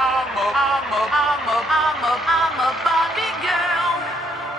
I'm a, I'm a, I'm a, I'm a, I'm a Barbie girl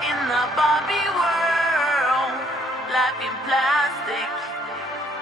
in the Barbie world. Life in plastic,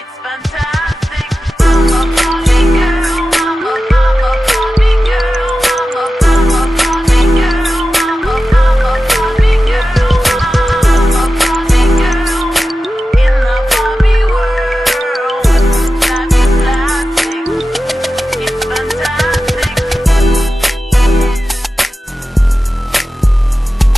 it's fantastic.